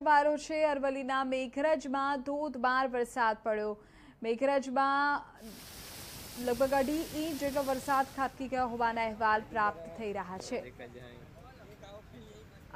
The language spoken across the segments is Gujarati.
વારો છે, અરવલ્લીના મેઘરજમાં ધોધમાર વરસાદ પડ્યો. મેઘરજમાં લગભગ અઢી ઇંચ જેટલો વરસાદ ખાબકી ગયો હોવાના અહેવાલ પ્રાપ્ત થઈ રહ્યા છે.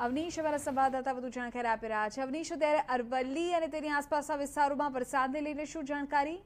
અવનીશ અમારા સંવાદદાતા વધુ જાણકારી આપી રહ્યા છે. અવનીશ ત્યારે અરવલ્લી અને તેની આસપાસના વિસ્તારોમાં વરસાદને લઈને શું જાણકારી?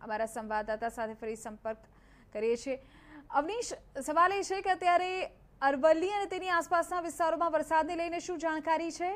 અમારા સંવાદદાતા સાથે ફરી સંપર્ક કરીએ છીએ. અવનીશ, સવાલ એ છે કે અત્યારે અરવલ્લી અને તેની આસપાસના વિસ્તારોમાં વરસાદને લઈને શું જાણકારી છે?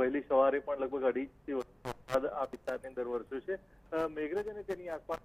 વહેલી સવારે પણ લગભગ અઢી વરસાદ આ વિસ્તારની અંદર વરસ્યો છે. મેઘરજ અને તેની આસપાસ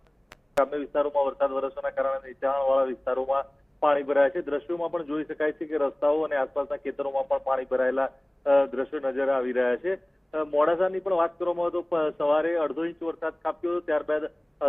ગ્રામ્ય વિસ્તારોમાં વરસાદ વરસવાના કારણે નીચાણવાળા વિસ્તારોમાં પાણી ભરાયા છે. દ્રશ્યોમાં પણ જોઈ શકાય છે કે રસ્તાઓ અને આસપાસના ખેતરોમાં પણ પાણી ભરાયેલા દ્રશ્યો નજર આવી રહ્યા છે. મોડાસાની પણ વાત કરવામાં તો સવારે અડધો ઇંચ વરસાદ કાપ્યો હતો. ત્યારબાદ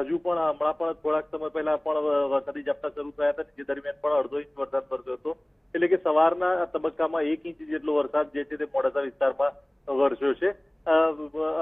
હજુ પણ, હમણાં પણ થોડાક સમય પહેલા પણ વરસાદી ઝાપટા શરૂ થયા હતા. જે દરમિયાન પણ અડધો ઇંચ વરસાદ વરસ્યો હતો. એટલે કે સવારના તબક્કામાં એક ઇંચ જેટલો વરસાદ જે છે તે મોડાસા વિસ્તારમાં વરસ્યો છે.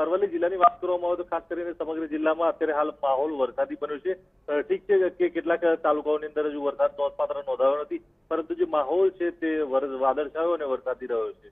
અરવલ્લી જિલ્લાની વાત કરવામાં આવે તો, ખાસ કરીને સમગ્ર જિલ્લામાં અત્યારે હાલ માહોલ વરસાદી બન્યો છે. ઠીક છે કે કેટલાક તાલુકાઓની અંદર હજુ વરસાદ નોંધપાત્ર નોંધાયો નથી. પરંતુ જે માહોલ છે તે વાદળછાયો અને વરસાદી રહ્યો છે.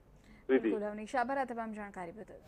બિલકુલ અવનીશ આભાર આ તમામ જાણકારી બદલ